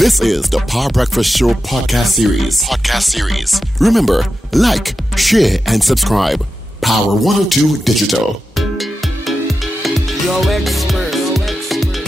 This is the Power Breakfast Show podcast series. Podcast series. Remember, like, share, and subscribe. Power 102 Digital. Yo, expert.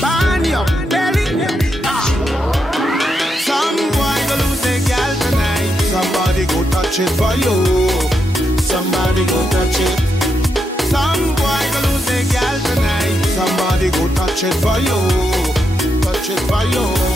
Burn your belly. Ah. Some boy go lose a girl tonight. Somebody go touch it for you. Somebody go touch it. Some boy go lose a girl tonight. Somebody go touch it for you. Touch it for you.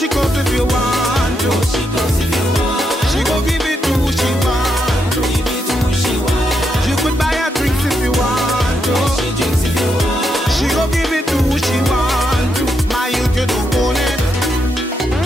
She goes if you want to. She goes if you want. She go give it to who she want to. To she. You could buy her drinks if you want to. She go give it to who she want to. My youth, you don't own it.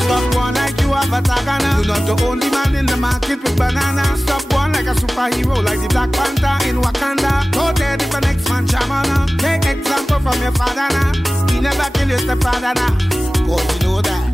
Stop one like you have a tagana. You're not the only man in the market with banana. Stop one like a superhero, like the Black Panther in Wakanda. Go there if the next man shamana. Take example from your father now. He never kill your stepfather now. Cause you know that.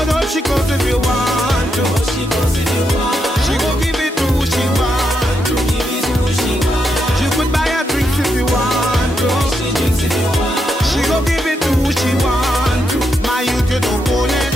Can hold she goes if you want to. She goes if you want. She go give it to who she want to. Give it to who she want. You could buy her drinks if you want to. She drinks if you want. She go give it to who she want to. My youth, you don't own it.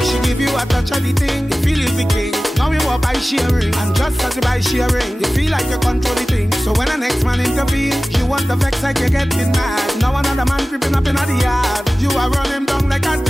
She give you a touch of the thing, you feel is the king. Now you walk by sharing, and just as you by sharing, you feel like you control the thing. So when the next man intervene, you want the vex like you're getting mad. Now another man creeping up in the yard, you are running down like a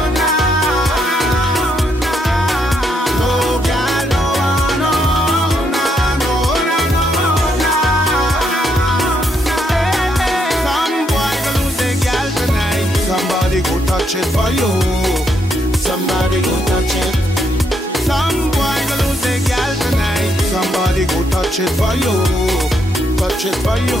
touch it for you. Touch it for you.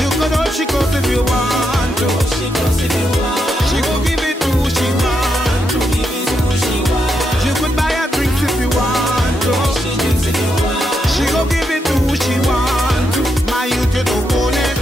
You could hold she goes if you want to. She goes if you want. She go give it to she want to. Give it to she want. You could buy her drinks if you want to. She drinks if you want. She go give it to she want to. My youth, you don't oh, own it.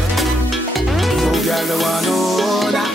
No girl, the one who that,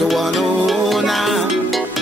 the one who nah.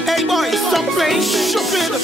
Hey boy, stop playing stupid.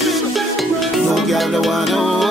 No girl, the one who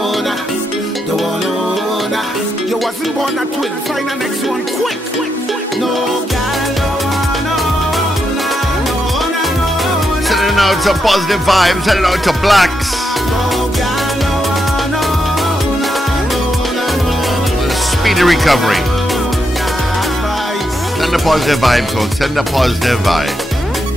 wasn't born a twin, find the next one quick. No girl, the one who nah, no, nah, no, nah. Sending out some positive vibes, sending out to Blaxx. No girl, the one who nah, no, no, Speedy recovery. Send the positive vibe, folks. Send the positive vibe.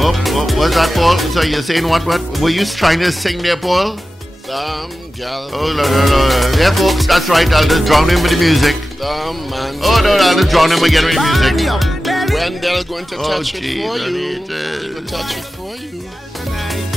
Oh, what was that, Paul? So you're saying what? What were you trying to sing there, Paul? Some gal, Oh no no no! Yeah, folks, that's right. I'll just drown him with the music. some man. Oh no, I'll just drown him again with the music. When they're going to Oh, touch it jeez, for you, need he to- will touch it for you.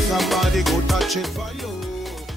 Somebody go touch it for you.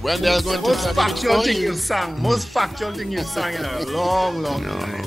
When they're going to Most touch it factual for thing you you. sang. Most factual thing you sang in a long, long Oh time.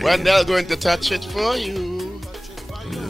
boy. When they're going to touch it for you.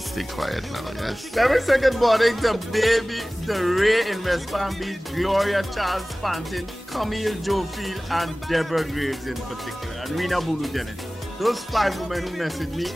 Stay quiet now. Yes. Every second morning, the baby, the Ray in West Palm Beach, Gloria Charles Panton, Camille Joe Jofield, and Deborah Graves in particular, and Rena Bulu Dennis. Those five women who message me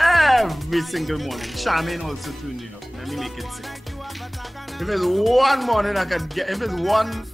every single morning. Charmaine also tuning up. Let me make it simple. If it's one morning I can get, if it's one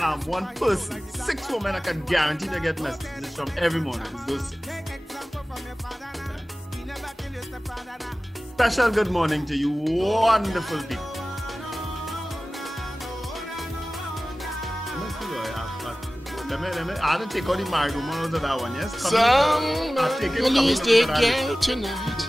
um, one person, six women I can guarantee to get messages from every morning. It's those six. Special good morning to you, wonderful people. Let me, let me, I to take out the woman out of that one, yes? Come Some I'll take it, will lose their girl tonight.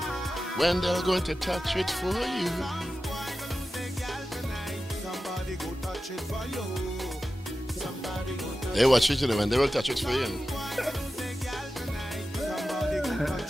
When they're going to touch it for you. They watch it, when they will touch it for you.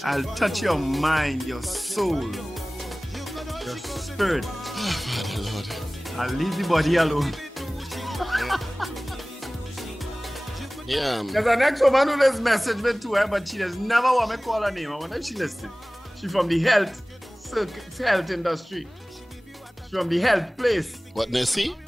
I'll touch your mind, your soul, your spirit. Father Lord. I'll leave the body alone. Yeah. There's an ex-woman who does message me to her, but she does never want me to call her name. I wonder if she listening. She from the health circuit, health industry. She from the health place. What, Nessie?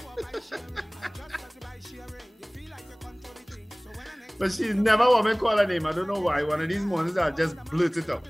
But she never want me to call her name. I don't know why. One of these mornings I'll just blurt it out.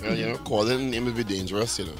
Well, you know, calling name will be dangerous, you know.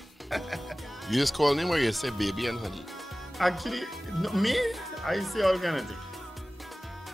You just call name or you say baby and honey. Actually, no, me, I say all kind of things.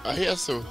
I hear so.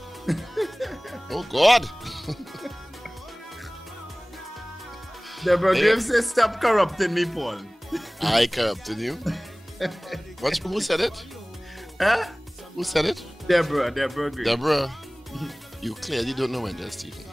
oh, God. Deborah. Graves says, stop corrupting me, Paul. I corrupted you. What, who said it? Huh? Who said it? Deborah, Deborah Graves. Deborah, you clearly don't know Wendell Stephen.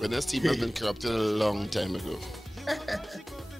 Wendell Stephen has been corrupted a long time ago.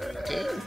Okay?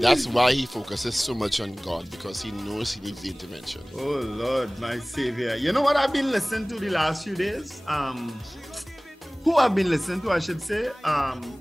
That's why he focuses so much on God because he knows he needs the intervention. Oh Lord, my savior. You know what I've been listening to the last few days? Um who I've been listening to, I should say. Um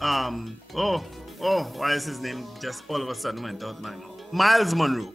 um oh oh why is his name just all of a sudden went out my mouth? Myles Munroe.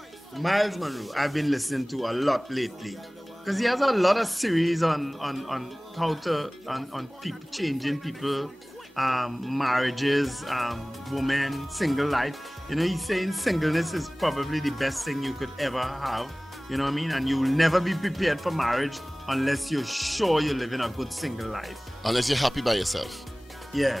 Myles Munroe, I've been listening to a lot lately. Because he has a lot of series on on on how to on, on people changing people um, marriages, um, women, single life. You know, he's saying singleness is probably the best thing you could ever have. You know what I mean? And you will never be prepared for marriage unless you're sure you're living a good single life. Unless you're happy by yourself. Yeah.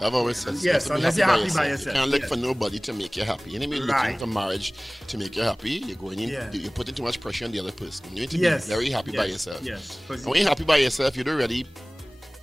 I've always said Yes, you have to unless you're happy by yourself, You can't look yes. for nobody to make you happy. You need to be looking Right. for marriage to make you happy. You're going in, Yeah. you're putting too much pressure on the other person. You need to Yes. be very happy by yourself. Yes. And when you're happy by yourself, you don't really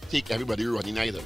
take everybody running either.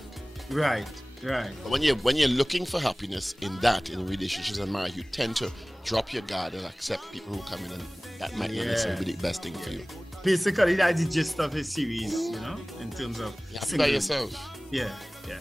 Right. Right. But when you're when you're looking for happiness in that, in relationships and marriage, you tend to drop your guard and accept people who come in and that might not necessarily be the best thing for you. Basically, that's the gist of his series, you know, in terms of happy by single- yourself. Yeah, yeah.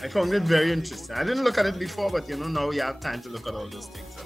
I found it very interesting. I didn't look at it before, but you know, now you have time to look at all those things.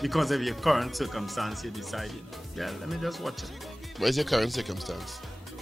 Because of your current circumstance, you decide, you know, yeah, let me just watch it. What is your current circumstance?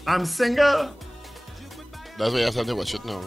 I'm single. That's why you have time to watch it now.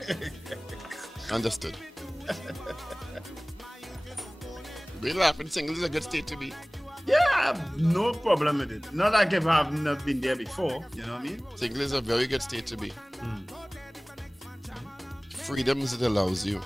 Okay. Understood. Be laughing. Single is a good state to be. Yeah, I have no problem with it. Not like if I've not been there before, you know what I mean? Single is a very good state to be. Hmm. Freedoms it allows you.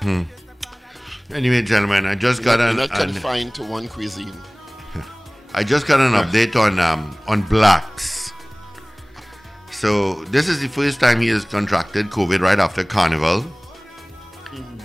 Hmm. Anyway, gentlemen, I just got You're an, not an confined to one cuisine. I just got an update on um, on Blaxx. So this is the first time he has contracted COVID right after Carnival.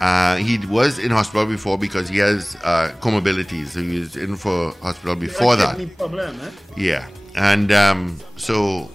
Uh, he was in hospital before because he has uh, comorbidities. So he was in for hospital before that. problem, eh? Yeah, and um, so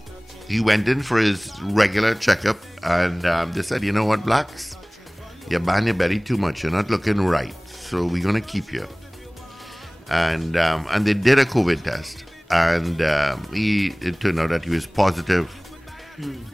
he went in for his regular checkup, and um, they said, you know what, Blaxx, you're banging your belly too much. You're not looking right, so we're gonna keep you. And um, and they did a COVID test, and um, he it turned out that he was positive.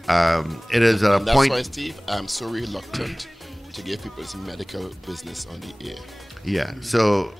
Um, it is at a And that's point. why, Steve, I'm so reluctant to give people some medical business on the air. Yeah. So,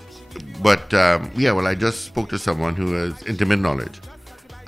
but um, yeah, well, I just spoke to someone who has intimate knowledge,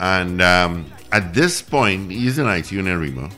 and um, at this point, he's in ICU in Arima,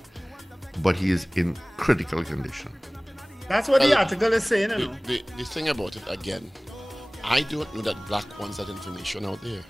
but he is in critical condition. That's what the article is saying, The, the, the thing about it, again, I don't know that Black wants that information out there.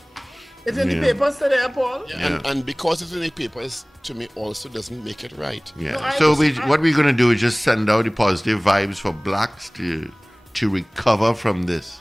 It's in Yeah. the papers today, Paul. And, and because it's in the papers, to me, also doesn't make it right. Yeah. No, I so we, understand. what we're going to do is just send out the positive vibes for Blaxx to to recover from this.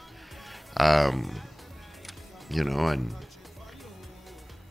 Um, you know, and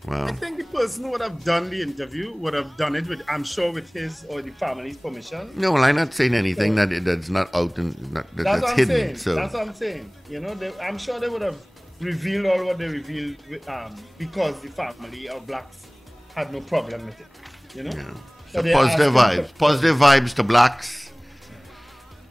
well, I think the person who would have done the interview would have done it with, I'm sure, with his or the family's permission. no, well, I'm not saying anything that that's not out and not, that, That's, that's, what I'm hidden. saying. So That's what I'm saying. You know, they, I'm sure they would have revealed all what they revealed with, um, because the family of Blaxx had no problem with it. You know? Yeah. So So positive asking vibes. Positive vibes to Blaxx.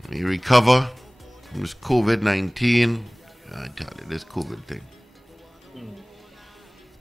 We recover from this COVID 19. I tell you, this COVID thing.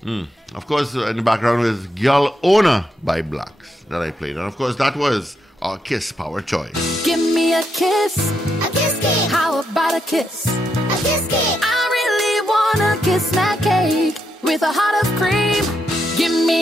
Mm. Of course, uh, in the background was Girl Owner by Blaxx that I played. And of course, that was our Kiss Power Choice. Give me a kiss. A kiss kiss, How about a kiss? a kiss kiss,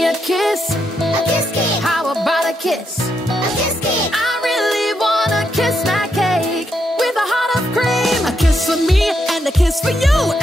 a kiss. a kiss kiss, How about a kiss? a kiss kiss, I really wanna kiss that cake with a heart of cream. A kiss for me and a kiss for you.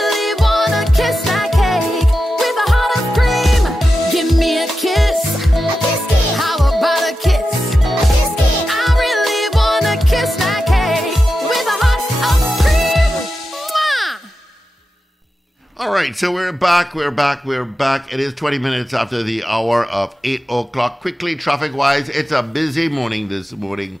Right, so we're back, we're back, we're back. It is 20 minutes after the hour of 8 o'clock. Quickly, traffic wise, it's a busy morning this morning.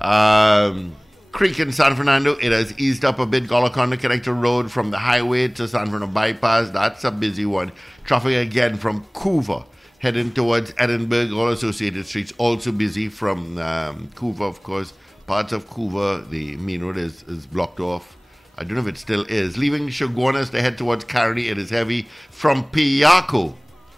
Um, Creek in San Fernando, it has eased up a bit. Golconda Connector Road from the highway to San Fernando Bypass, that's a busy one. Traffic again from Couva heading towards Edinburgh, all associated streets also busy from um, Couva, of course. Parts of Couva, the main road is, is blocked off. I don't know if it still is. Leaving Chaguanas to head towards Caroni, it is heavy. From Piarco,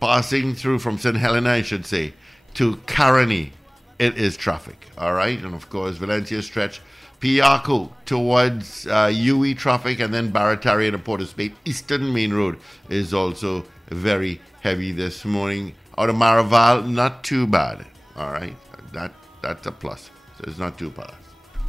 passing through from St. Helena, I should say, to Caroni, it is traffic. All right. And of course, Valencia stretch, Piarco towards uh, UE traffic, and then Barataria and the Port of Spain. Eastern Main Road is also very heavy this morning. Out of Maraval, not too bad. All right. That That's a plus. So it's not too bad.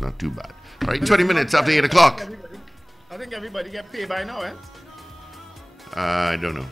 Not too bad. All right. 20 minutes after 8 o'clock. I think everybody get paid by now, eh? Uh, I don't know.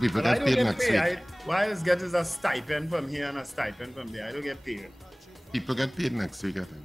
People But get paid get next paid. week. I, why is get is a stipend from here and a stipend from there? I don't get paid. People get paid next week, I think.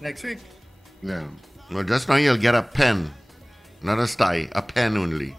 Next week. Yeah. Well, just now you'll get a pen, not a sty, a pen only.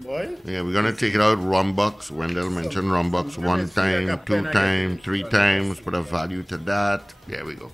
Boy. Yeah, we're gonna take it out. Rumbucks. Wendell mentioned so one let's see, like a time, two pen I get times, three times. Put a value to that. There we go.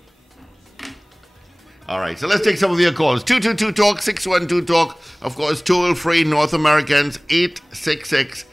All right, so let's take some of your calls. 222 Talk, 612 Talk. Of course, toll free North Americans, 866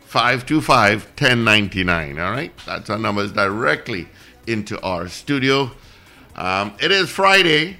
525 1099. All right, that's our numbers directly into our studio. Um, it is Friday.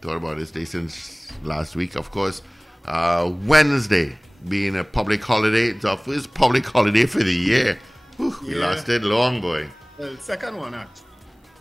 Thought about this day since last week, of course. Uh, Wednesday being a public holiday. It's our first public holiday for the year. Whew, We lasted long, boy. Well, second one, actually.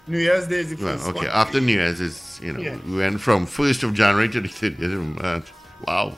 New Year's Day is the Well, first okay, one. after New Year's is, you know, Yeah. we went from 1st of January to the 30th of March. Wow.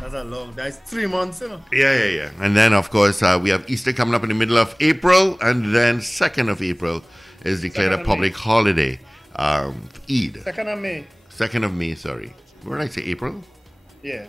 That's a long. That's three months, you know. Yeah, yeah, yeah. And then, of course, uh, we have Easter coming up in the middle of April, and then 2nd of April is declared Second a public holiday. Um, Eid. Second of May. 2nd of May, sorry. What did I say, April? Yeah.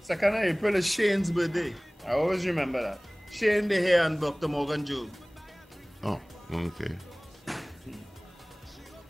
Second of April is Shane's birthday. I always remember that. Shane DeHare and Dr. Morgan Job. Oh, okay. Hmm.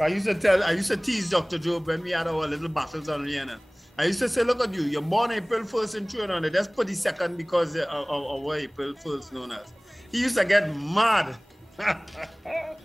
I used to tell, I used to tease Dr. Job when we had our little battles on Rihanna. I used to say, look at you, you're born April 1st in Trinidad. Let's put the second because uh, of, of, of what April 1st known as. He used to get mad.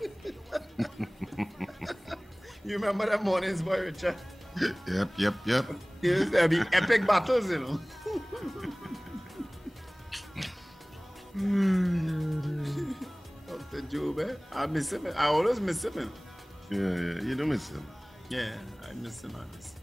you remember that mornings, boy, Richard? Yep, yep, yep. There used to be epic battles, you know. Dr. Job, eh? I miss him. I always miss him. Yeah, yeah. You don't miss him. Yeah, I miss him. I miss him.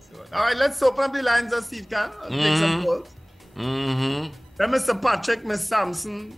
So, all right, let's open up the lines see if can uh, take some calls. Mm-hmm. Then Mr. Patrick, Miss Sampson,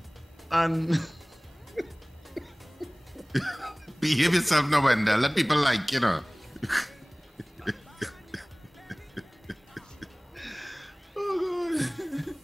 and Behave yourself now, Wendell. Let people like you know. oh God.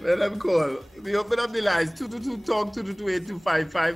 let them call. We open up the lines 222 talk 222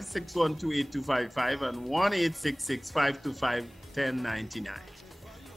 612 and 1 525 1099.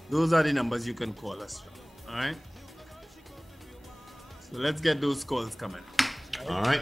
Those are the numbers you can call us from. All right. So let's get those calls coming. All right.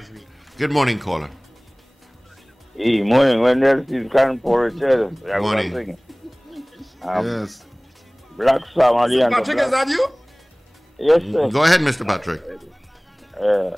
Good morning, caller. Hey, morning. Wendell is Karen for Richard. Morning. Um, yes. Black Family and Patrick, is that you? Yes, sir. Go ahead, Mr. Patrick. Uh,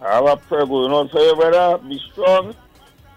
I have a prayer going on for you, brother. Be strong.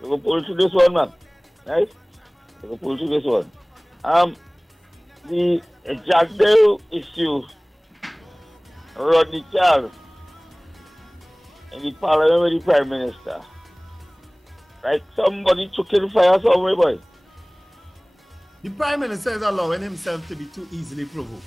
You can pull through this one, man. Right? You can pull through this one. Um, the uh, Jagdeo issue, Rodney Charles, and the parliament with the Prime Minister. Right? Somebody took in fire somewhere, boy. The Prime Minister is allowing himself to be too easily provoked.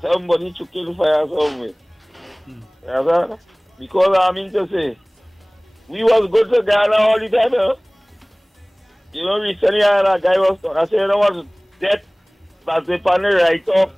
somebody to kill fire somewhere. Sir? Because I mean to say, we was good to Guyana all the time, you know. You know, recently a guy was talking, I said, you know what, death, that's the panel right off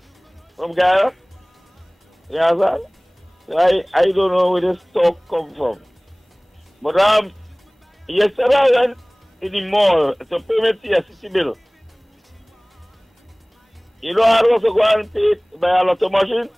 from Guyana. Yeah, sir? I, I don't know where this talk come from. But um, Ye se la ren, e di mor, se prometi ya sisi bil. E lo aron se kwa an pit, bayan loto masjin.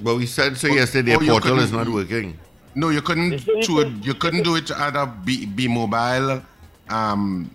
But we said so yesterday, oh, portal is not working. No, you couldn't do it. You couldn't do it either be be mobile, um,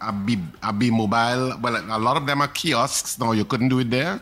a be a be mobile. Well, a lot of them are kiosks now. You couldn't do it there.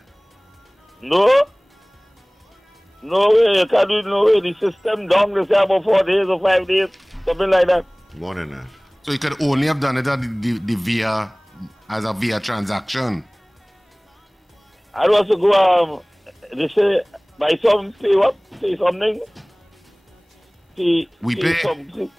No. No way, you can't do it no way. The system down, they say about four days or five days, something like that. More than that. So you could only have done it at the, the, the via as a via transaction. I also go, um, they say, buy some, pay what? Pay something. Pay, We pay. something.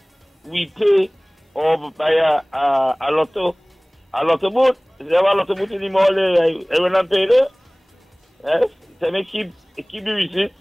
We pay or buy a, a, a lotto, a lotto boot. They have a lotto boot in the mall, I, I went and paid it. Yes, tell me keep, keep the receipt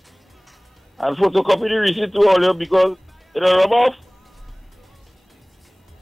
and photocopy the receipt to all you because it'll rub off.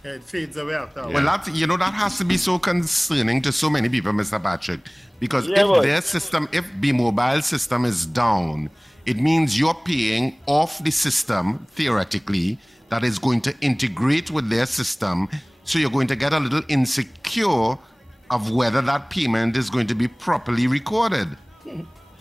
It fades away after. a Well, while. that you know that has to be so concerning to so many people, Mr. Patrick, because Yeah, if boy. their system, if the mobile system is down, it means you're paying off the system theoretically that is going to integrate with their system. So you're going to get a little insecure of whether that payment is going to be properly recorded.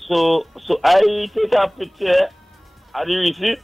So so I take a picture of the receipt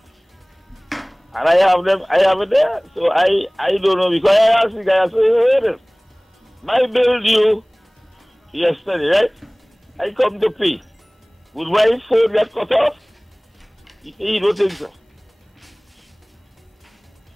and I have them I have it there. So I I don't know because I asked the guy I said, hey, this. my bill due yesterday, right? I come to pay. Would my phone get cut off? He said, he don't think so.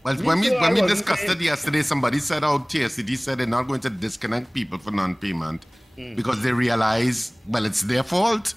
Well, when we when we discussed it yesterday, somebody said out TSTT said they're not going to disconnect people for non-payment because they realize, well, it's their fault,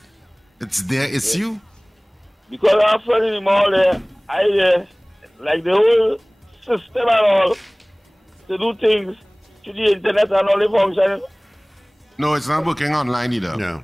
it's their issue. Because I'm friend in the mall there, I uh, like the whole system and all to do things to the internet and all the function. No, it's not working online either. No.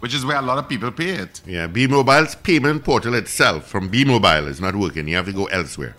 Which is where a lot of people pay it. Yeah, B Mobile's payment portal itself from B Mobile is not working. You have to go elsewhere.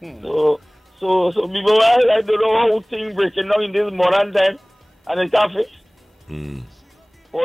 So, so, so people, I, I don't know how things breaking down in this modern time, and it's can't fix. All the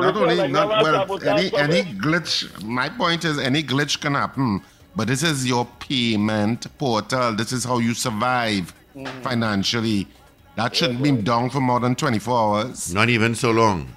Not only, like, not, well, any, any glitch, my point is any glitch can happen, but this is your payment portal. This is how you survive financially. That shouldn't be down for more than 24 hours. Not even so long.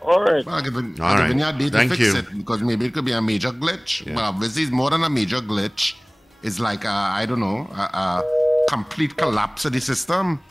All right. Well, I'll give it, All I'll give right. you a day to Thank fix you. it because maybe it could be a major glitch. Yeah. Well, obviously, it's more than a major glitch. It's like, a, I don't know, a, a complete collapse of the system.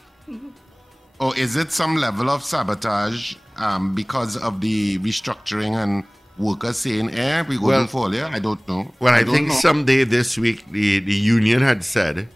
Or is it some level of sabotage um, because of the restructuring and workers saying, eh, we go Well- to fall here? I don't know. Well, I, don't think know. someday this week the, the union had said,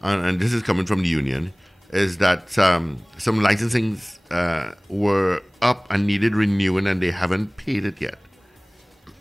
and, and this is coming from the union, is that um, some licensings uh, were up and needed renewing and they haven't paid it yet.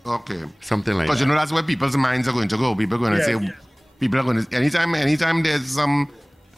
Okay. Something like that. Because you know that's where people's minds are going to go. People are going to Yeah, say, yeah. people are going to anytime, anytime there's some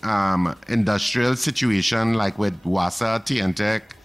um, industrial situation like with Wasa, T&TEC,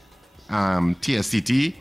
um, TSTT,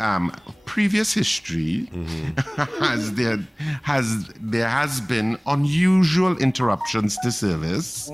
um, previous history has there has there has been unusual interruptions to service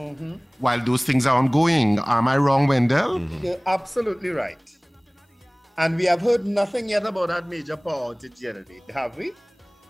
while those things are ongoing. Am I wrong, Wendell? You're absolutely right. And we have heard nothing yet about that major power outage yesterday, have we?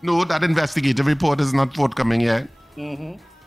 No, that investigative report is not forthcoming yet.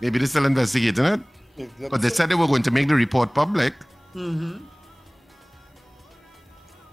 Maybe they're still investigating it. But they said they were going to make the report public. Mm-hmm.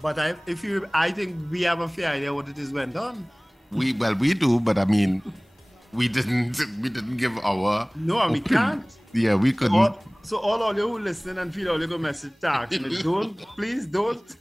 But I, if you, I think we have a fair idea what it is went on. We well, we do, but I mean, we didn't. We didn't give our. No, and we can't. Yeah, we couldn't. All, so all of you who listen and feel all you go message tax don't, please don't.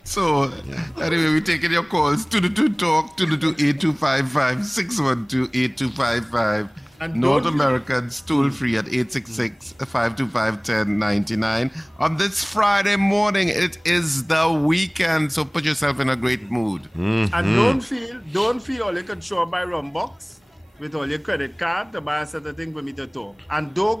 So anyway, we're taking your calls. Two to two talk. Two to two eight two five five six one two eight two five five. And North Americans toll free at 866-525-1099. On this Friday morning, it is the weekend, so put yourself in a great mood. Mm-hmm. And don't feel, don't feel all you can show by Rumbox with all your credit card to buy a set of thing for me to talk. And don't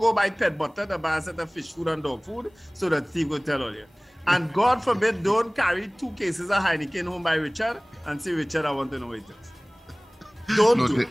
go buy Pet Butler to buy a set of fish food and dog food so that Steve will tell all you. And God forbid, don't carry two cases of Heineken home by Richard and say, Richard, I want to know what it is. Don't No, do they, it.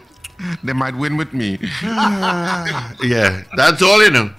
they might win with me. Yeah, that's all you know.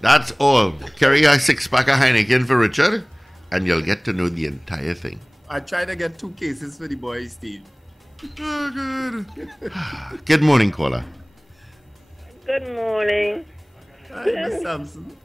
That's all. Carry a six pack of Heineken for Richard, and you'll get to know the entire thing. I tried to get two cases for the boy, Steve. Good morning, caller. Good morning. Hi, Miss Sampson.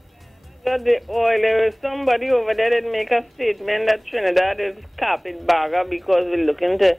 Got the oil. There was somebody over there that make a statement that Trinidad is carpetbagger because we're looking to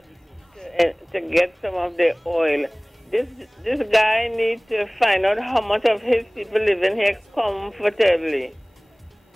to, to get some of the oil. This this guy needs to find out how much of his people living here comfortably.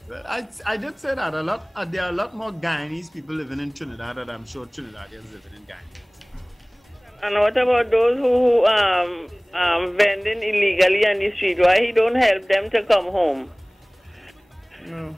Well, I, I did say that a lot. Uh, there are a lot more Guyanese people living in Trinidad than I'm sure Trinidadians living in Guyana. And what about those who um um vending illegally on the street? Why he don't help them to come home?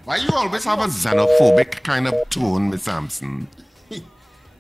Why you always have a xenophobic kind of tone, Miss Sampson?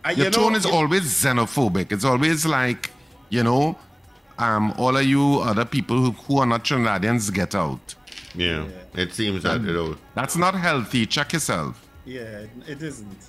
Uh, Your you know, tone is it- always xenophobic. It's always like, you know, um, all of you other people who, who are not Trinidadians get out. Yeah, it seems that you know. That's not healthy. Check yourself. Yeah, it, it isn't.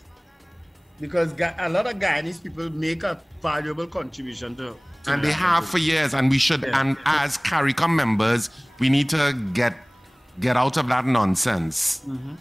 Because a lot of Guyanese people make a valuable contribution to. to And they the have for years, and we should. Yeah. And as CARICOM members, we need to get get out of that nonsense. Mm-hmm.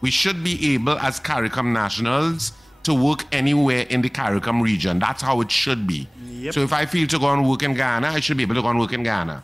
We should be able, as CARICOM nationals, to work anywhere in the CARICOM region. That's how it should be. Yep. So if I feel to go and work in Guyana, I should be able to go and work in Guyana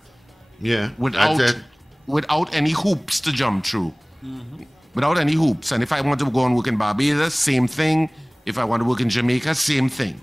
Yeah, without that's it. without any hoops to jump through. Mm-hmm. Without any hoops. And if I want to go and work in Barbados, same thing. If I want to work in Jamaica, same thing.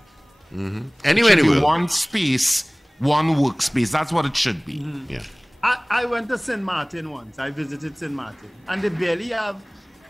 Anyway, It should be one space, one workspace. That's what it should be. Yeah. I, I went to St. Martin once. I visited St. Martin. And they barely have,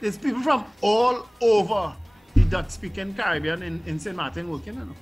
there's people from all over the Dutch speaking Caribbean in, in St. Martin working, you know.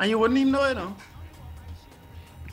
And you wouldn't even know, you know.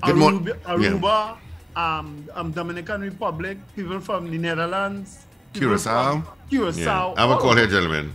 Good morning. Aruba, Aruba um, um, Dominican Republic, people from the Netherlands, Curacao. Curacao. Yeah. I will all call here, gentlemen.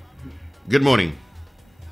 Good morning.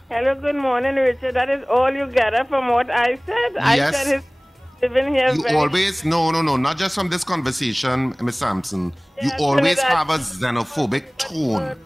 Hello, good morning, Richard. That is all you gather from what I said. I Yes. said his living here You very always, no, no, no, not just from this conversation, Miss Sampson. You always Trinidad- have a xenophobic tone.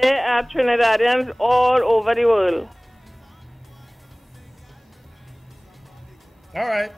There are Trinidadians all over the world. All right.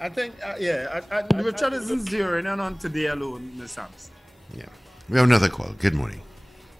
I think, uh, yeah, I, I, Richard isn't zeroing in on today alone, Miss Sampson. Yeah. We have another call. Good morning.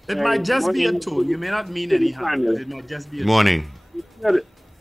It Hey, might just be a morning. tone. You may not mean any harm. It might just be a Good morning.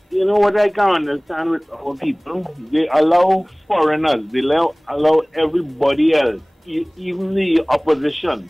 You know what I can understand with our people? They allow foreigners, they allow, allow everybody else, even the opposition,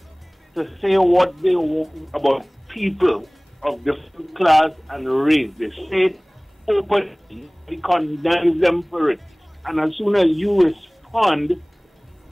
to say what they want about people of different class and race. They say it openly, we condemn them for it. And as soon as you respond,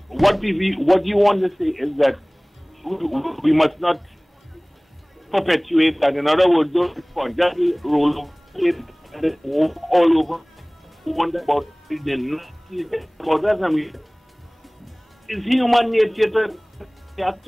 what we what you want to say is that we, must not perpetuate that. In other words, don't respond. Just roll it and then walk all over. Wonder about it, then not see about that. I mean, it's human nature to react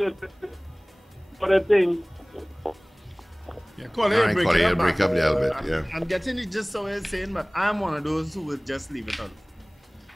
for a thing. Yeah, call All it, right, break call it it, break back. up a little bit, I'm, yeah. I'm getting it just so it's saying, but I'm one of those who would just leave it on.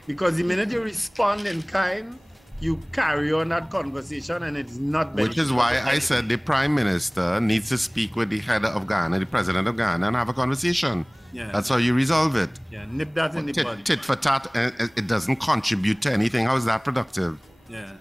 Because the minute you respond in kind, you carry on that conversation and it's not Which is why I said the prime minister needs to speak with the head of Guyana, the president of Guyana, and have a conversation. Yeah. That's how you resolve it. Yeah, nip that in the Tit, bud. tit for tat, uh, uh, it doesn't contribute to anything. How is that productive? Yeah.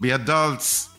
Be adults.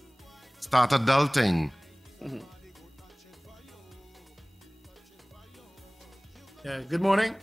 Start adulting. Yeah, good morning.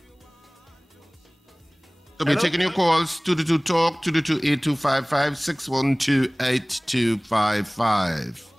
So we're Hello? taking your calls 222 Talk, 222 8255, 612 8255.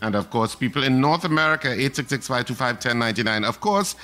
And of course, people in North America, 866 525 1099. Of course,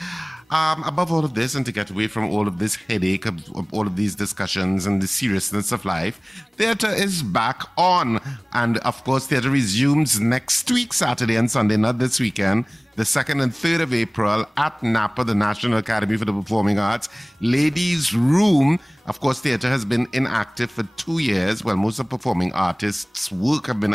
um, above all of this, and to get away from all of this headache of, of all of these discussions and the seriousness of life, theater is back on. And of course, theater resumes next week, Saturday and Sunday, not this weekend, the 2nd and 3rd of April at NAPA, the National Academy for the Performing Arts. Ladies' Room. Of course, theater has been inactive for two years. Well, most of performing artists' work have been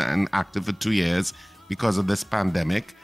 inactive for two years because of this pandemic.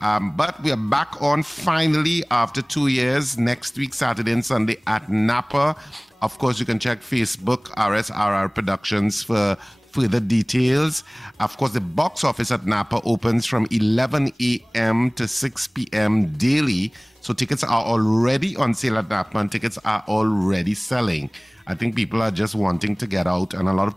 Um, but we are back on finally after two years next week, Saturday and Sunday at Napa. Of course, you can check Facebook, RSRR Productions for further details. Of course, the box office at Napa opens from 11 a.m. to 6 p.m. daily. So tickets are already on sale at Napa and tickets are already selling. I think people are just wanting to get out, and a lot of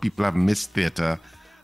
people have missed theater.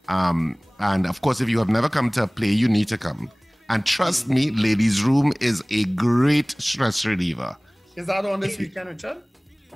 Um, and of course, if you have never come to a play, you need to come. And trust me, Ladies' Room is a great stress reliever. Is that on this weekend, Richard?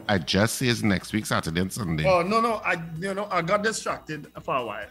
I just say it's next week, Saturday and Sunday. Oh no no I you know I got distracted for a while.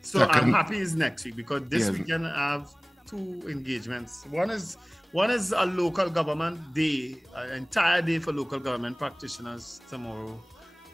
So Second- I'm happy it's next week because this weekend I have two engagements. One is one is a local government day, an entire day for local government practitioners tomorrow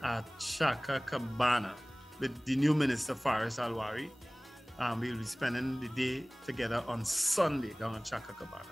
at Shaka Cabana with the new minister Faris Al-Rawi. Um, we'll be spending the day together on Sunday down at Shaka Cabana,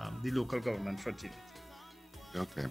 um, the local government fraternity. Okay.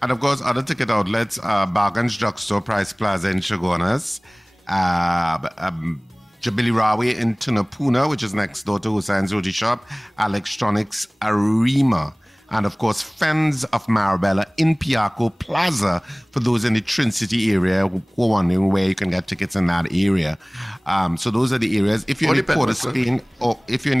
And of course, other ticket outlets, uh, Bargains Drugstore, Price Plaza in Chaguanas, uh, um, Jabili Rawi in Tunapuna, which is next door to Hussein's Roti Shop, Electronics Arima, and of course, Fens of Marabella in Piarco Plaza for those in the Trincity area who are wondering where you can get tickets in that area. Um, so those are the areas. If you're in the Port of Spain, or if you're in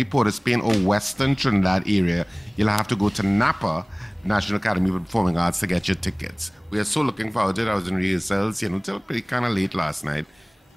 the Port of Spain or Western Trinidad area, you'll have to go to Napa National Academy of Performing Arts to get your tickets. We are so looking forward to it. I was in rehearsals, you know, till pretty kind of late last night,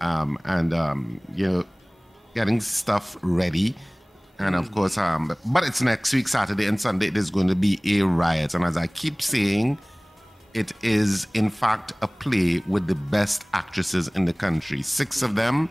um, and um, you know, getting stuff ready. And of course, um, but it's next week, Saturday and Sunday. It is going to be a riot, and as I keep saying, it is in fact a play with the best actresses in the country. Six of them,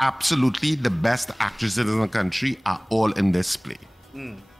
absolutely the best actresses in the country, are all in this play.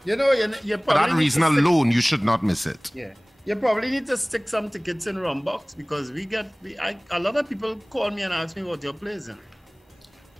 You know, you, you For probably that reason to stick- alone, you should not miss it. Yeah. You probably need to stick some tickets in Rumbox because we get we, I, a lot of people call me and ask me what your place in.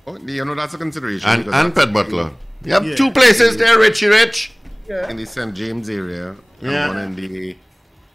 Oh, you know that's a consideration. And, because and Pet Butler. You have Yeah. two places there, Richie Rich. Yeah. in the St. James area, and Yeah. one in the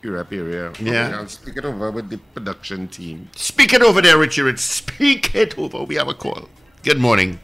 Europe area. Yeah. Okay, I'll speak it over with the production team. Speak it over there, Richie Rich. Speak it over. We have a call. Good morning.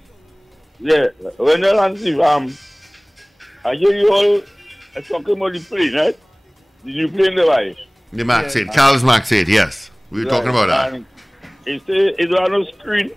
Yeah, when the Nancy, um, I hear you all uh, talking about the plane, right? The new plane device. The wife? The Max 8. Carl's Max 8, yes. We were talking about that. And it say it don't no screen.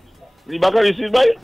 The back of the seat, right?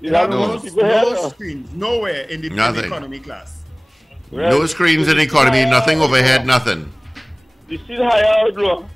You There have no, no no screens, nowhere in the, in the Nothing. economy class. Right. No screens in economy, nothing overhead, nothing. The seat higher or lower?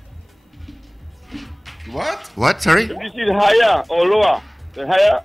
What? What? Sorry? If the seat higher or lower, the higher.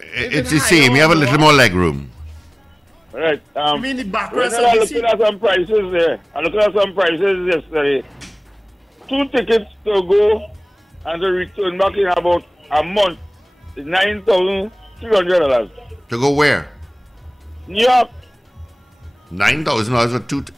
It's the same. You have a little more leg room. Right. Um, You mean the when backrest I of the looking at some prices there. I looking at some prices yesterday. Two tickets to go and to return back in about a month is nine thousand three hundred dollars. To go where? New York $9,000 for two. T-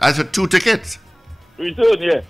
that's for two tickets. return, yeah.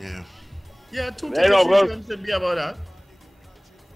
Yeah. Yeah, two Then tickets August. return should be about that.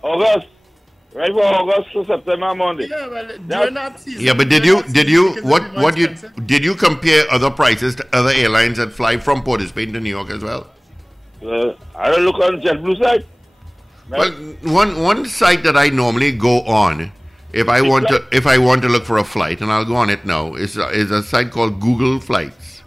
August. Right for August to September Monday. Yeah, well, during that season. Yeah, but did you did you what what you did you compare other prices to other airlines that fly from Port of Spain to New York as well? Uh, I don't look on JetBlue side. Well, one one site that I normally go on, if I want to if I want to look for a flight, and I'll go on it now, is a, is a site called Google Flights.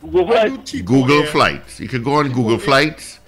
Google I Flight. do cheaper Google. Flights. You can go on Google Flights.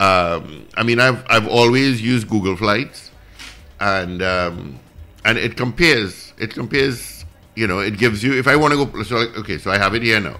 Um, I mean, I've I've always used Google Flights, and um, and it compares. It compares. You know, it gives you. If I want to go, so okay, so I have it here now.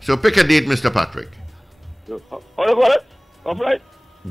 So pick a date, Mr. Patrick. How do you call it? A flight?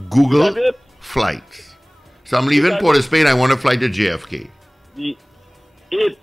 Google Is that it? Flights. So I'm leaving Port of Spain. I want to fly to JFK. The 8th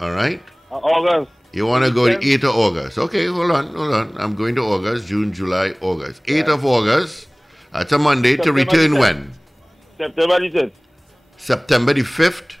All right. August. You want to go to 8th of August. Okay, hold on, hold on. I'm going to August, June, July, August. 8th of August. That's a Monday to return the when? September the 10th. September the 5th,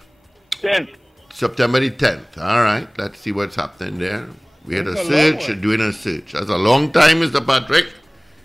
10th. September the 10th. All right, let's see what's happening there. We had a That's a search, long doing a search. That's a long time, Mr. Patrick.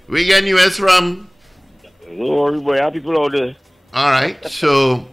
We getting US from? Don't worry, boy. Have people out there. All right, so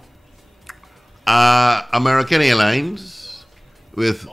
uh, American Airlines with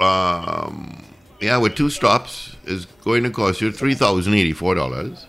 um, yeah with two stops is going to cost you three thousand eighty four dollars.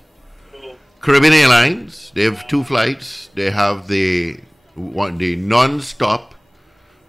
Caribbean Airlines they have two flights. They have the one the non-stop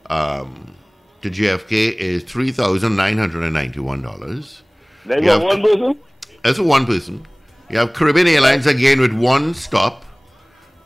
um, to JFK is three thousand nine hundred and ninety one dollars. There's Yeah. one person. That's for one person. You have Caribbean Airlines again with one stop.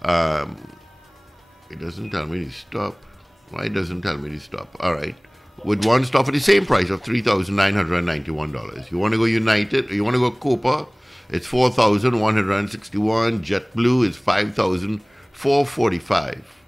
Um, it doesn't tell me to stop. Why it doesn't tell me to stop? All right. With one stop for the same price of $3,991. You want to go United, or you want to go Copa, it's 4161 JetBlue is 5445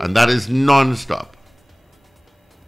And that is non stop.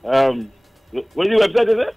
Um, what is the website, is it?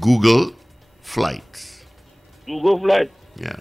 Google Flights. Google flight. Yeah.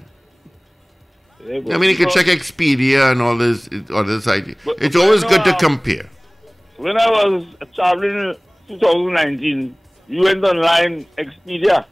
I mean, you can check Expedia and all this other sites. But- It's but always good to compare. When I was traveling in 2019, you went online Expedia.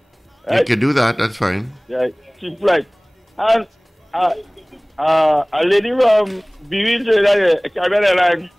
You can do that. That's fine. Yeah, cheap flight. And uh, uh, a lady from uh, Caribbean Airlines,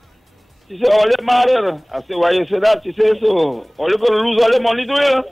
she said, all that matter. I said, why you say that? She said, so, all you going to lose all the money to?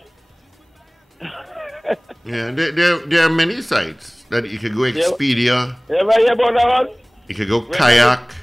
Yeah, there, there, there are many sites that you can go Expedia, You ever hear about that one? you can go Kayak,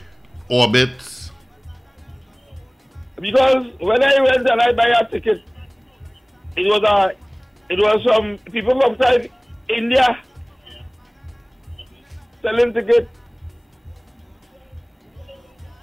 Orbitz. Because when I went and I buy a ticket, it was a, it was some people from South India selling ticket.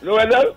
You know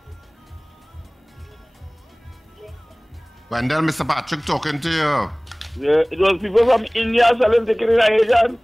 Wendell? Wendell, Mr. Patrick talking to you. Yeah, it was people from India selling ticket in Asian.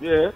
Yeah.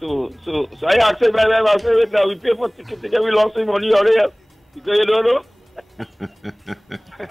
So so so I asked him, I said, wait now, we pay for ticket, ticket, we lost some money already. Because you don't know.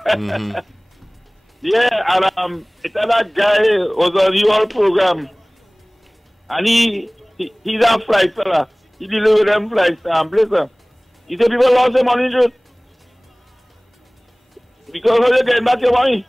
Mhm. Yeah, and um, it's that guy was on your program, and he, he he's a flight fella. He with them flights. Um, listen, he said people lost their money just because how you getting back your money?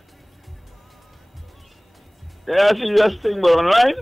That's a serious thing, but online,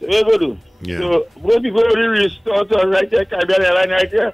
so you go do? Yeah. So most people already restore to us right there, Caribbean Airline right there.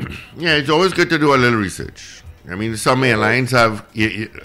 Yeah, it's always good to do a little research. I mean, some airlines have,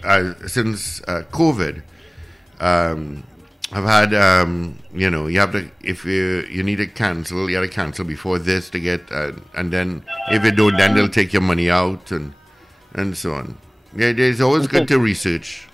uh, since uh, COVID, um, have had, um, you know, you have to, if you, you need to cancel, you have to cancel before this to get, uh, and then if you don't, then they'll take your money out and and so on. Yeah, it's always good to research.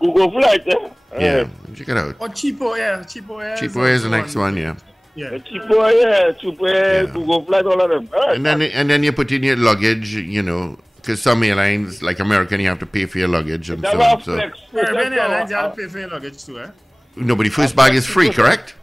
Google flight, eh? Yeah, check it out. Or CheapOair, cheapo air. Cheaper is the next one, yeah. Yeah. Cheaper, yeah, cheaper, Google flight, all of them. All right. And then and then you put in your luggage, you know, because some airlines, like American, you have to pay for your luggage and so Never on. So flex. Caribbean Airlines, you have to pay for your luggage too, eh? nobody first bag is free, correct?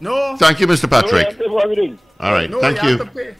No. Thank you, Mr. Patrick. everything. All right, No, thank you.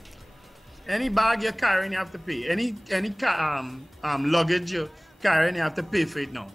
Any bag you're carrying, you have to pay. Any any um um luggage you're carrying, you have to pay for it now.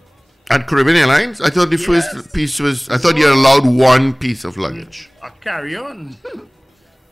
At Caribbean Airlines, I thought the first piece was. I thought you're allowed one piece of luggage. A carry on.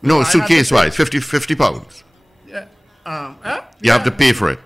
No, I suitcase pay. wise, 50, 50 pounds. yeah. Um. Eh? You have to pay for it.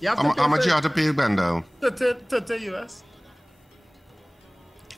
You have to How, pay how much you have to pay, Wendell? 30, 30 US.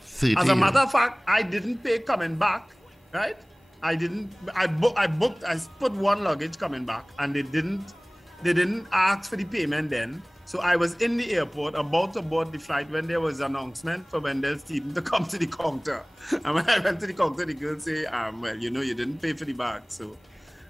30 As a matter of fact, I didn't pay coming back, right? I didn't. I book. I booked. I put one luggage coming back, and they didn't. They didn't ask for the payment then. So I was in the airport about to board the flight when there was an announcement for Wendell Stephen to come to the counter. And when I went to the counter, the girl say, um, "Well, you know, you didn't pay for the bag." So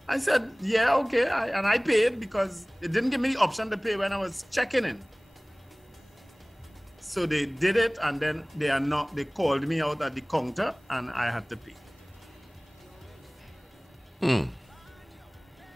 I said, "Yeah, okay," I, and I paid because it didn't give me the option to pay when I was checking in. So they did it, and then they are not. They called me out at the counter, and I had to pay. Hmm.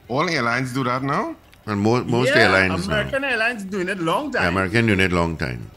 All airlines do that now? And mo- most yeah, airlines now. American Airlines doing it long time. Yeah, American doing it long time.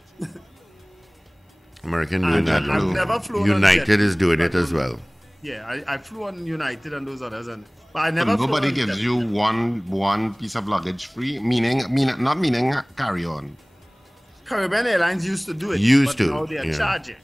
American doing I've- that. I've long never flown United is doing it as well. Yeah, I, I flew on United and those others, and but I never. But flew nobody gives Jet. you one one piece of luggage free, meaning mean not meaning carry on. Caribbean Airlines used to do it. Used but to, Now they are yeah. charging.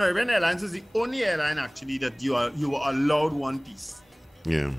Caribbean Airlines is the only airline actually that you are you were allowed one piece. Yeah.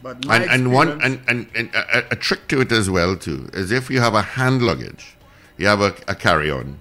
But And, and one and, and, and a, a trick to it as well too is if you have a hand luggage, you have a, a carry on,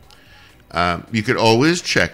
um, you could always check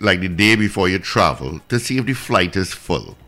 like the day before you travel to see if the flight is full.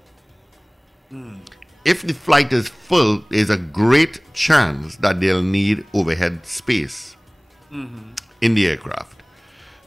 If the flight is full, there's a great chance that they'll need overhead space in the aircraft.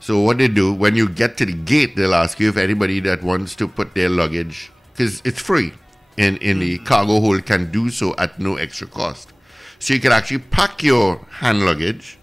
So what they do when you get to the gate, they'll ask you if anybody that wants to put their luggage because it's free in in the cargo hold can do so at no extra cost. So you can actually pack your hand luggage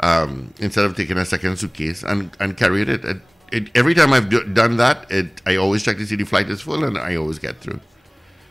um, instead of taking a second suitcase and, and carry it. it, it every time I've do, done that, it I always check to see the flight is full and I always get through.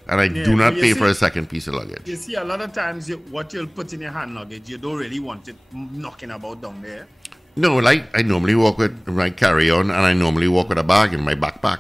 And I Yeah, do not pay for a second piece of luggage. You see, a lot of times you, what you'll put in your hand luggage, you don't really want it knocking about down there. No, like I normally walk with my carry on and I normally walk with a bag in my backpack.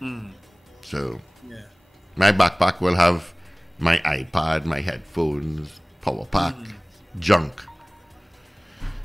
Mm. So Yeah. my backpack will have my iPad, my headphones, power pack, Mm. junk.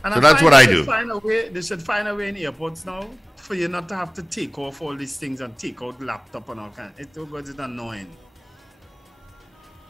And So that's what I do. Find a way, they should find a way in airports now for you not to have to take off all these things and take out laptop and all kind. It it's annoying.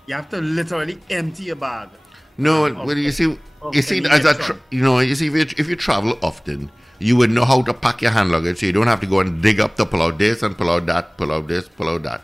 You have to literally empty your bag. No, Of- well, you see, you see, as a tra- you know, you see, if you, if you travel often, you would know how to pack your hand luggage, so you don't have to go and dig up to pull out this and pull out that, pull out this, pull out that.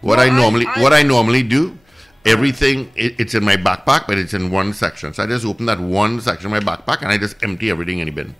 What No, I I- normally, I- what I normally do, everything it, it's in my backpack, but it's in one section. So I just open that one section of my backpack and I just empty everything in the bin.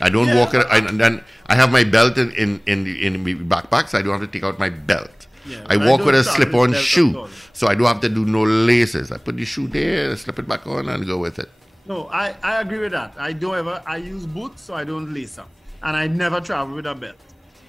I don't Yeah, walk it, I, and then I have my belt in in in, the, in my backpack, so I don't have to take out my belt. Yeah, I but I walk with a belt at shoe, so I don't have to do no laces. I put the shoe there, slip it back on, and go with it. No, I, I agree with that. I don't ever I use boots so I don't lace up. And I never travel with a belt.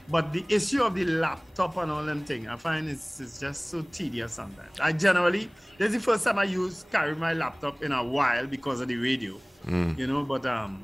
But the issue of the laptop and all them thing, I find it's, it's just so tedious sometimes. I generally this is the first time I use carry my laptop in a while because of the radio. Mm. You know, but um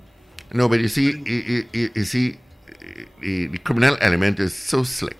No, but you see, you, you, you see, the, the criminal element is so slick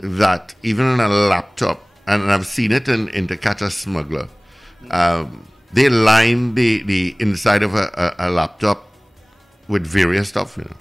that even on a laptop, and I've seen it in, in To Catch Smuggler, um, they line the, the inside of a, a, a laptop with various stuff, you know.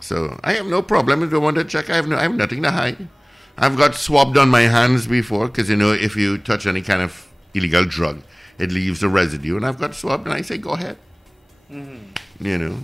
So I have no problem if you want to check. I have no, I have nothing to hide. I've got swabbed on my hands before because you know if you touch any kind of illegal drug, it leaves a residue, and I've got swabbed, and I say go ahead. You know,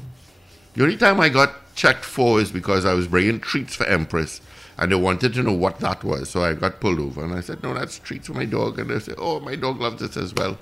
the only time I got checked for is because I was bringing treats for Empress, and they wanted to know what that was. So I got pulled over, and I said, "No, that's treats for my dog." And they said, "Oh, my dog loves this as well."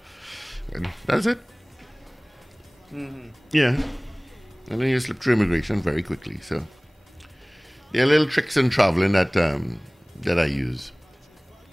And that's it. Yeah. And then you slip through immigration very quickly. So there are little tricks in traveling that um, that I use.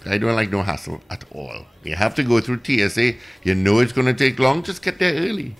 I don't like no hassle at all. You have to go through TSA. You know it's going to take long. Just get there early.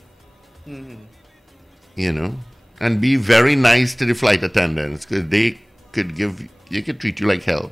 You know, and be very nice to the flight attendants because they could give you could treat you like hell.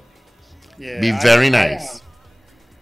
yeah, Be very I, nice.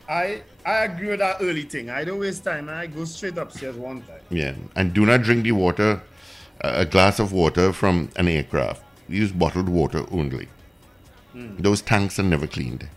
I I agree with that early thing. I don't waste time. I go straight upstairs one time. Yeah, and do not drink the water, uh, a glass of water from an aircraft. Use bottled water only. Those tanks are never cleaned.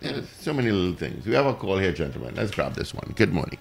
Yeah, there's so many little things. We have a call here, gentlemen. Let's grab this one. Good morning.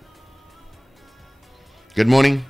Good morning.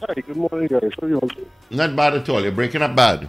Hi, good morning, guys. How are you all doing? Not bad at all. You're breaking up bad.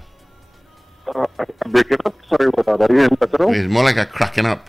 Uh, I'm breaking up. Sorry about that. Are you in better now? It's more like a cracking up.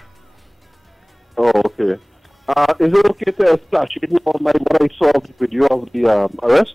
Oh, okay. Uh, is it okay to splash it on my what I saw of the video of the um, arrest?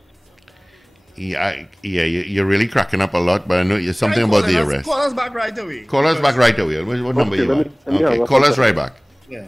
Yeah, I, yeah, you- you're really cracking up a lot, but I know you're something about the us- arrest. Call us back right away. Call us back right away. What, what number Okay, you let want? me- let me have Okay, a call us right back. Yeah.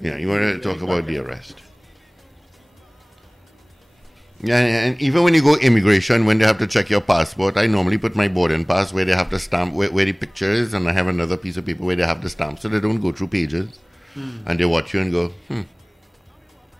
Yeah, you want to talk about the arrest. Yeah, and even when you go immigration, when they have to check your passport, I normally put my boarding pass where they have to stamp where, where the picture is, and I have another piece of paper where they have the stamp, so they don't go through pages, and they watch you and go, hmm,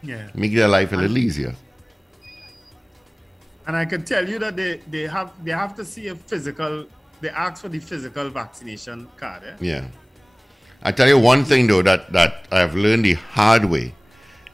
Yeah. make their life a little easier. And I can tell you that they, they have they have to see a physical. They ask for the physical vaccination card. Eh? Yeah. I tell you one thing though that that I've learned the hard way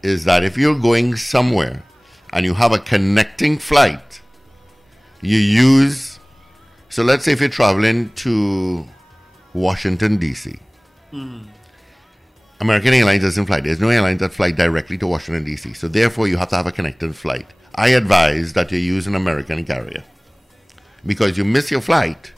is that if you're going somewhere and you have a connecting flight, you use so let's say if you're traveling to Washington DC. Hmm. American Airlines doesn't fly. There's no airlines that fly directly to Washington DC. So therefore you have to have a connecting flight. I advise that you use an American carrier. Because you miss your flight,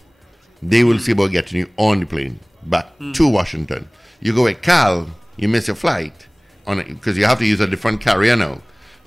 they will see about getting you on the plane back hmm. to Washington. You go with Cal, you miss your flight on because you have to use a different carrier now.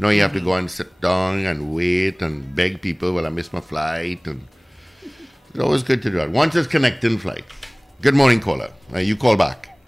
Now you have to go and sit down and wait and beg people. Well, I missed my flight, and it's always good to do that. Once it's connecting flight. Good morning, caller. Uh, you call back.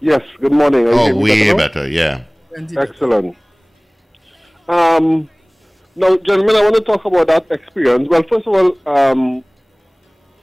Yes. Good morning. Are Oh, way now? better. Yeah. Excellent. Um, now, gentlemen, I want to talk about that experience. Well, first of all, um,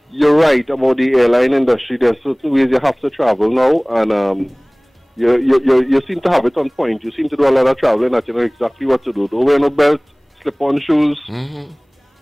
you're right about the airline industry. There's certain ways you have to travel now, and um, you, you, you, you seem to have it on point. You seem to do a lot of traveling that you know exactly what to do. Don't wear no belt, slip-on shoes.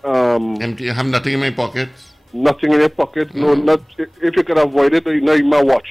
Um, Empty. Have nothing in my pockets. Nothing in your pocket. No, not if you can avoid it. You know, you might watch.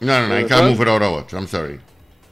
No, no, no. I can't Understand? move without a watch. I'm sorry.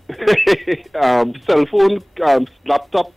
um, cell phone, um, laptop,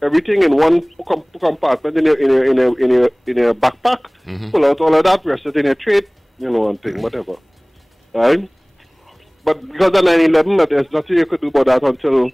everything in one com- compartment in your in your in your in your, in your backpack. Pull out all of that, rest it in your tray, you know, one thing, whatever. Right? But because of 9/11, there's nothing you could do about that until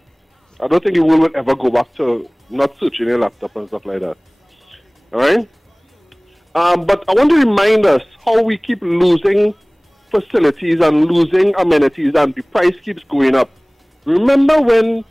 I don't think the world will ever go back to not searching your laptop and stuff like that. All right. Um, but I want to remind us how we keep losing facilities and losing amenities, and the price keeps going up. Remember when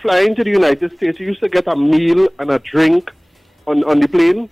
flying to the United States, you used to get a meal and a drink on, on the plane,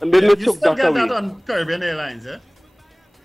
and then Yeah, they you took still that get away. that on Caribbean Airlines, eh?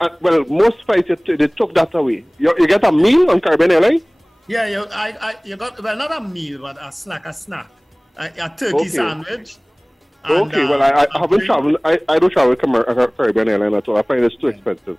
Uh, well, most flights they, they took that away. You, you get a meal on Caribbean Airlines. Yeah, you, I, I, you got well, not a meal, but a snack, a snack, a, a turkey Okay. sandwich. and, Okay, uh, well, I, I a haven't traveled. I, I don't travel uh, Caribbean airline at all. I find it's too expensive.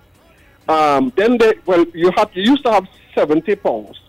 Um, then they, well, you had you used to have seventy pounds.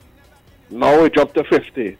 Now it dropped to fifty.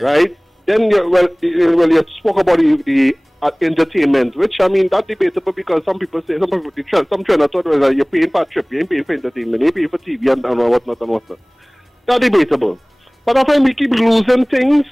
Right. Then you well, you, well, you spoke about the, the uh, entertainment, which I mean that's debatable because some people say some people the some trainer thought was that you're paying for a trip, you ain't paying for entertainment, you paying for TV and, and whatnot and whatnot. That's debatable. But I find we keep losing things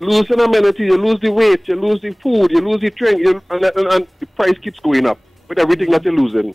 losing amenities, you lose the weight, you lose the food, you lose the drink, you, and, and, and the price keeps going up with everything that you're losing.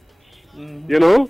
You know?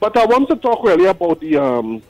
But I want to talk really about the um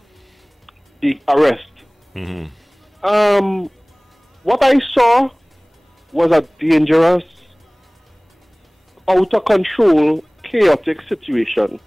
the arrest. Um, what I saw was a dangerous, out of control, chaotic situation.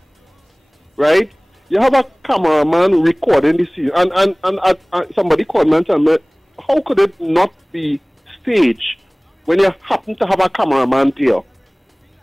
Right? You have a cameraman recording the scene, and and, and, somebody told me, how could it not be staged when you happen to have a cameraman there?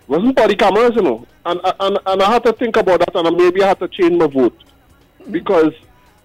wasn't body cameras, you know. And, and and I had to think about that, and maybe I had to change my vote because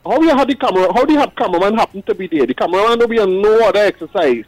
how you had the camera, how do you have cameraman happen to be there? The cameraman will be on no other exercise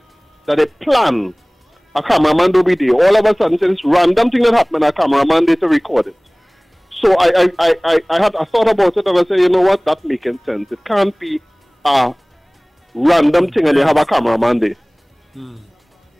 that they plan. A cameraman will be there. All of a sudden, this random thing that happened, a cameraman there to record it. So I I, I, I, I had I thought about it and I said, you know what, that making sense. It can't be a random thing and they have a cameraman there.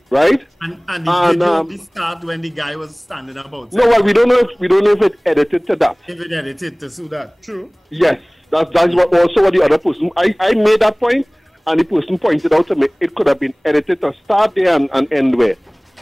Right? And, and And, um, did start when the guy was standing about. No, well, we don't know if we don't know if it edited to that. If it edited to suit that. True. Yes, that's that's what also what the other person. I, I made that point, and the person pointed out to me it could have been edited to start there and, and end where,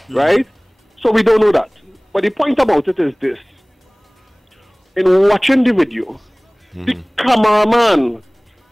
hmm. right? So we don't know that. But the point about it is this: in watching the video, hmm. the cameraman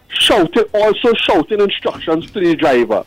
shouted also shouting instructions to the driver,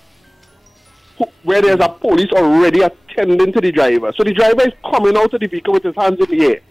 who, where there's a police already attending to the driver. So the driver is coming out of the vehicle with his hands in the air.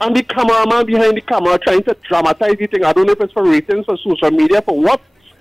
And the cameraman behind the camera trying to dramatize the thing. I don't know if it's for ratings, for social media, for what.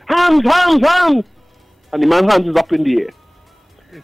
Hands, hands, hands! And the man's hands is up in the air.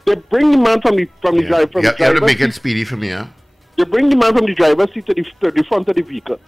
They bring the man from the from the drive from You, the you have to driver's make it seat- speedy for me, huh? they bring the man from the driver's seat to the, to the front of the vehicle.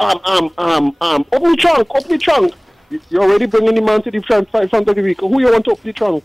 Um, um, um, um, open the trunk, open the trunk. You- You're already bringing the man to the front, front of the vehicle. Who you want to open the trunk?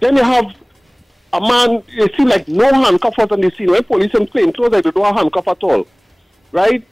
Then you have a man, it see like no handcuff was on the scene. When police in plain clothes, like they don't have handcuff at all. Right?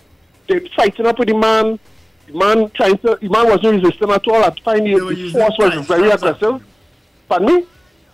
They're fighting up with the man. The man trying to, the man wasn't resisting at all. At find the, were the force was ties, very aggressive. Pardon me?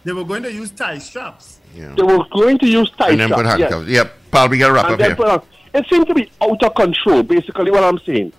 They were going to use tie straps. They were going to use tie And then put straps, yes. handcuffs. Yep. Paul, we got to wrap And up then here. put on- It seems to be out of control, basically what I'm saying.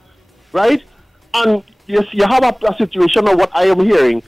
Right? And yes, you have a, a situation of what I am hearing.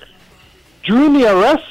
During the arrest,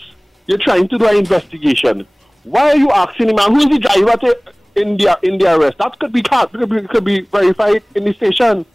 you're trying to do an investigation. Why are you asking the man who is the driver to, in the in the arrest? That could be can't- could be, could be verified in the station.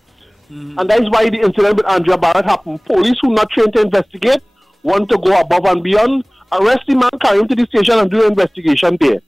Mm-hmm. And that is why the incident with Andrea Bharatt happened. Police who not trained to investigate want to go above and beyond, arrest the man, carry him to the station and do an investigation there.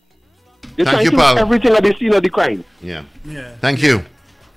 They're Thank trying you, to Paul. do everything at the scene of the crime. Yeah. Yeah. Thank you.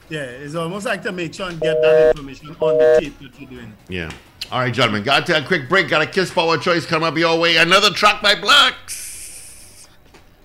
Yeah, it's almost like to make sure and get that information on the tape that you're doing. Yeah. All right, gentlemen. Got to a quick break. Got a Kiss Power Choice come up your way. Another track by Blaxx.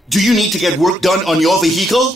Do you need to get work done on your vehicle?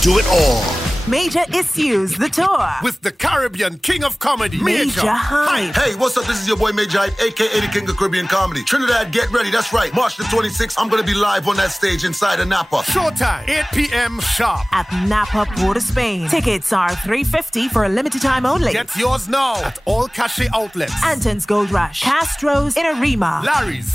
do it all. Major Issues, the tour. With the Caribbean King of Comedy, Major Hype. Hey, what's up? This is your boy Major Hype, aka the King of Caribbean Comedy. Trinidad, get ready. That's right. March the 26th, I'm gonna be live on that stage inside of Napa. Showtime, 8 p.m. sharp. At Napa, Port of Spain. Tickets are 350 for a limited time only. Get yours now at all cachet outlets. Anton's Gold Rush, Castro's in Arima, Larry's,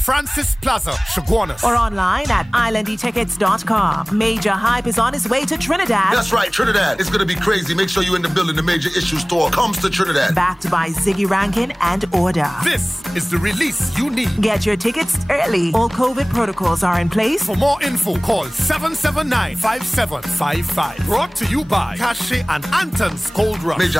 Francis Plaza, Chaguanas. or online at islandetickets.com. Major Hype is on his way to Trinidad. That's right, Trinidad. It's gonna be crazy. Make sure you're in the building. The Major Issues Tour comes to Trinidad. Backed by Ziggy Rankin and Order. This is the release you need. Get your tickets early. All COVID protocols are in place. For more info, call 779-5755. Brought to you by Cachet and Anton's Gold Rush. Major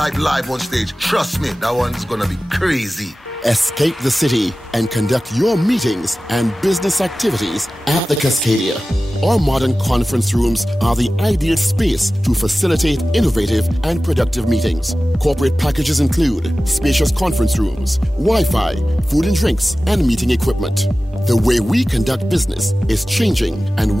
Hype live on stage. Trust me, that one's gonna be crazy. Escape the city and conduct your meetings and business activities at the Cascadia. Our modern conference rooms are the ideal space to facilitate innovative and productive meetings. Corporate packages include spacious conference rooms, Wi Fi, food and drinks, and meeting equipment. The way we conduct business is changing, and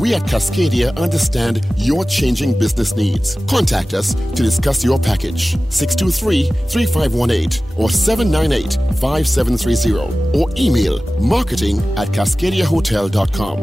we at Cascadia understand your changing business needs. Contact us to discuss your package 623 3518 or 798 5730 or email marketing at cascadiahotel.com.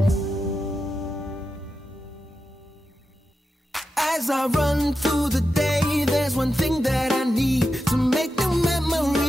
As I run through the day, there's one thing that I need to make new memories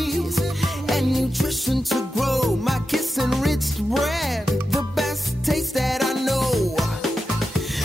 and nutrition to grow. My kiss enriched bread, the best taste that I know.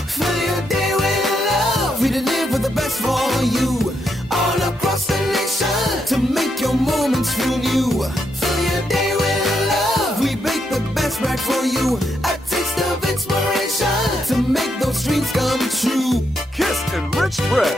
Fill your day with love. We deliver the best for you all across the nation to make your moments feel new. Fill your day with love. We bake the best bread for you. A taste of inspiration to make those dreams come true. Kiss enriched bread.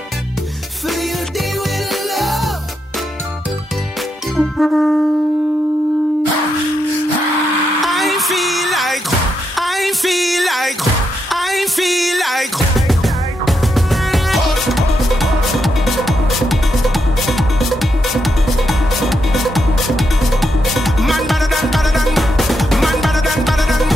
Fill your day with love.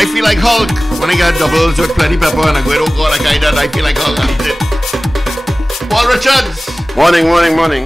I feel like Hulk. when I get doubles with plenty pepper and I go, oh God, I can't. I feel like Hulk. Paul Richards. Morning, morning, morning.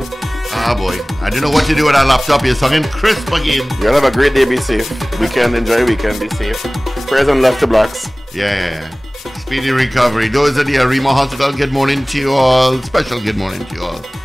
Ah, boy. I don't know what you do with that laptop. You're singing crisp again. You'll have a great day. Be safe. Weekend, enjoy weekend. Be safe. Prayers and love to Blaxx. Yeah, yeah, yeah. Speedy recovery. Those at the Arima Hospital, good morning to you all. Special good morning to you all.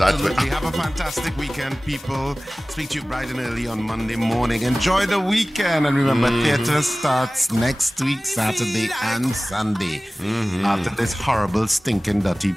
Absolutely. Have a fantastic weekend, people. Speak to you bright and early on Monday morning. Enjoy the weekend. And remember, Mm-hmm. theatre starts next week, Saturday and Sunday. Mm-hmm. After this horrible, stinking, dirty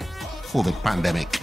COVID pandemic.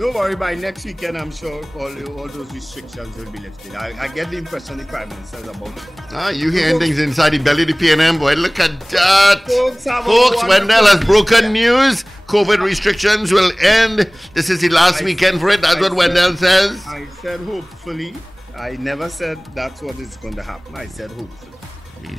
Don't worry, by next weekend, I'm sure all, all those restrictions will be lifted. I, I get the impression the Prime Minister is about it. ah, you hearing things inside the belly of the PNM, boy. Look at that. Folks, Folks, Wendell has broken news. COVID restrictions will end. This is the last weekend for it. That's I what said- Wendell says. I said hopefully. I never said that's what is going to happen. I said hopefully.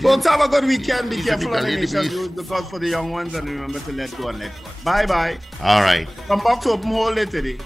Folks, have a good weekend. Be careful on the belly, nation. Use the cause for the young ones and remember to let go and let God. Bye bye. All right. Come back to open hole later today.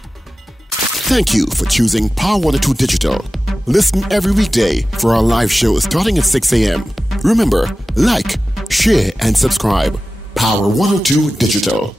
Thank you for choosing Power 102 Digital. Listen every weekday for our live show starting at 6 a.m. Remember, like, share, and subscribe. Power 102 Digital.